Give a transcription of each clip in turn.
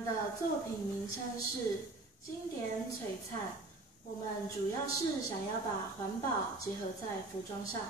们的作品名称是经典璀璨。我们主要是想要把环保结合在服装上，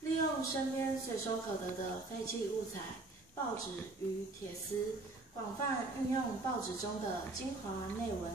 利用身边随手可得的废弃物材——报纸与铁丝，广泛运用报纸中的精华内文，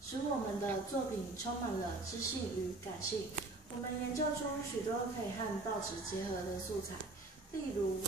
使我们的作品充满了知性与感性。我们研究出许多可以和报纸结合的素材，例如，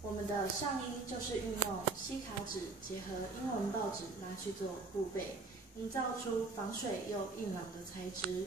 我们的上衣就是运用西卡纸结合英文报纸拿去做布背，营造出防水又硬朗的材质，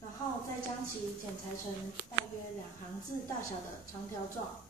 然后再将其剪裁成大约两行字大小的长条状，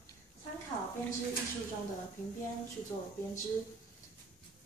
参考编织艺术中的平边去做编织，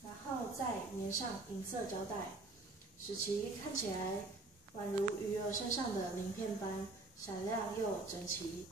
然后再粘上银色胶带，使其看起来。宛如鱼儿身上的鳞片般闪亮又整齐。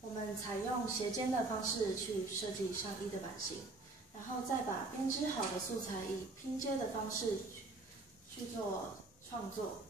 我们采用斜肩的方式去设计上衣的版型，然后再把编织好的素材以拼接的方式去做创作。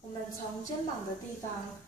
我们从肩膀的地方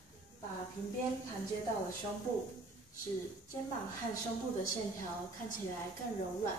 把平边盘接到了胸部，使肩膀和胸部的线条看起来更柔软。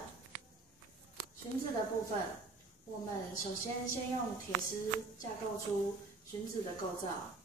裙子的部分。我们首先先用铁丝架构出裙子的构造，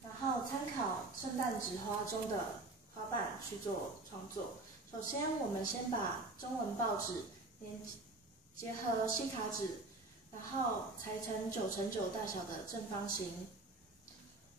然后参考圣诞纸花中的花瓣去做创作。首先，我们先把中文报纸连结合吸卡纸，然后裁成九乘九大小的正方形，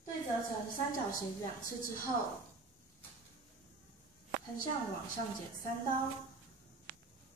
对折成三角形两次之后，横向往上剪三刀，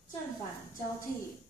正反交替。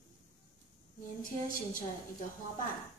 粘贴形成一个花瓣，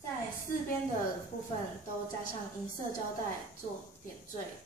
在四边的部分都加上银色胶带做点缀。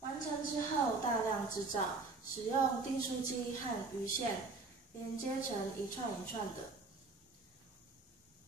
完成之后，大量制造，使用订书机和鱼线连接成一串一串的。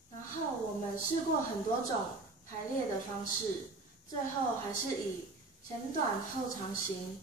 然后我们试过很多种排列的方式，最后还是以前短后长型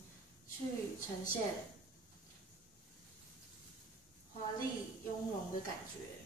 去呈现。华丽雍容的感觉。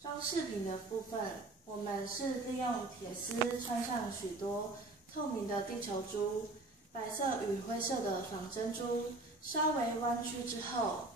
装饰品的部分，我们是利用铁丝穿上许多透明的地球珠，白色与灰色的仿真珠，稍微弯曲之后，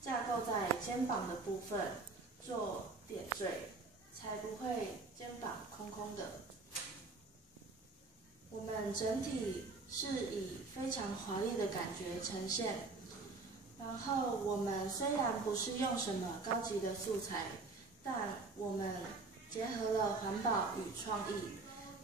架构在肩膀的部分做点缀，才不会肩膀空空的。我们整体是以非常华丽的感觉呈现。然后我们虽然不是用什么高级的素材，但我们结合了环保与创意，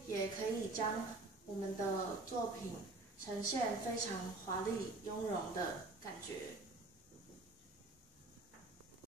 也可以将我们的作品呈现非常华丽雍容的感觉。